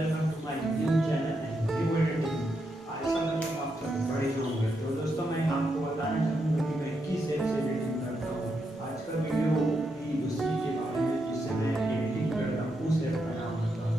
welcome to my new channel and new editing. आशा करता हूँ आप सब बड़े होंगे तो दोस्तों मैं आपको बताना चाहूँगा कि मैं किस ऐप से एडिटिंग करता हूँ आज का वीडियो की दूसरी के बारे में जिससे मैं एडिटिंग करता हूँ उस ऐप का नाम होता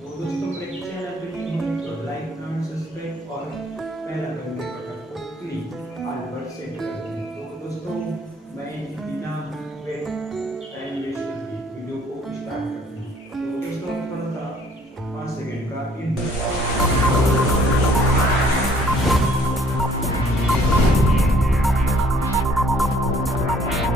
तो दोस्तों मेरे चैनल पर नहीं हो तो लाइक कमेंट सब्सक्राइब और पहला घंटे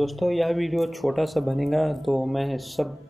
दोस्तों, यह वीडियो छोटा सा बनेगा तो मैं सब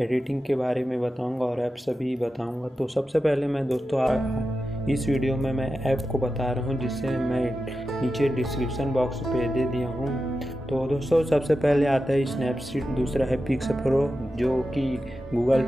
एडिटिंग के बारे में बताऊँगा और ऐप सभी बताऊँगा। तो सबसे पहले मैं दोस्तों इस वीडियो में मैं ऐप को बता रहा हूँ, जिसे मैं नीचे डिस्क्रिप्शन बॉक्स पे दे दिया हूँ। तो दोस्तों, सबसे पहले आता है स्नैपसीड दूसरा है पिक्स प्रो जो कि गूगल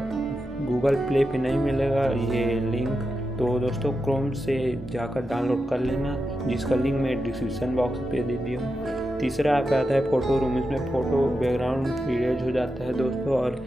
गूगल प्ले पे नहीं मिलेगा, ये लिंक तो दोस्तों क्रोम से जाकर डाउनलोड कर लेना, जिसका लिंक मैं डिस्क्रिप्शन बॉक्स पे दे दिया हूँ। तीसरा ऐप आता है फ़ोटो रूम इसमें फ़ोटो बैकग्राउंड इरेज हो जाता है दोस्तों, और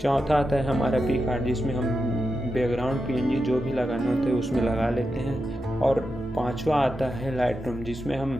चौथा आता है हमारा पी कार्ड जिसमें हम बैकग्राउंड पीएनजी जो भी लगाना होता है उसमें लगा लेते हैं। और पांचवा आता है लाइट रूम जिसमें हम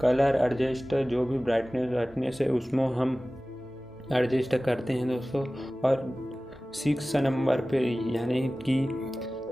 कलर एडजस्ट जो भी ब्राइटनेस वाइटनेस है उसमें हम एडजस्ट करते हैं दोस्तों। और सिक्स नंबर पे, यानी कि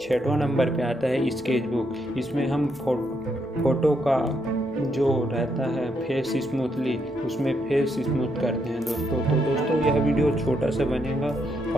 छठवा नंबर पे आता है स्केच बुक। इसमें हम फ़ोटो फ़ोटो का जो रहता है, फेस स्मूथली, उसमें फेस स्मूथ करते हैं दोस्तों। तो दोस्तों, यह वीडियो छोटा सा बनेगा।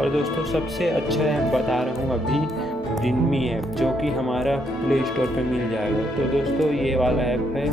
और दोस्तों, सबसे अच्छा ऐप बता रहा हूँ, अभी रिनमी ऐप, जो कि हमारा प्ले स्टोर पर मिल जाएगा। तो दोस्तों, ये वाला ऐप है,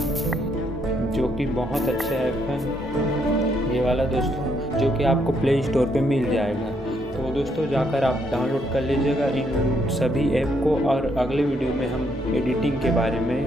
जो कि बहुत अच्छा ऐप है। ये वाला दोस्तों, जो कि आपको प्ले स्टोर पर मिल जाएगा। तो दोस्तों जाकर आप डाउनलोड कर लीजिएगा इन सभी ऐप को और अगले वीडियो में हम एडिटिंग के बारे में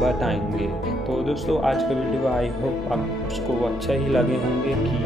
बताएँगे। तो दोस्तों आज का वीडियो आई होप आप उसको अच्छा ही लगे होंगे कि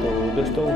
तो दोस्तों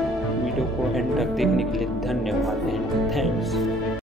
वीडियो को एंड तक देखने के लिए धन्यवाद एंड थैंक्स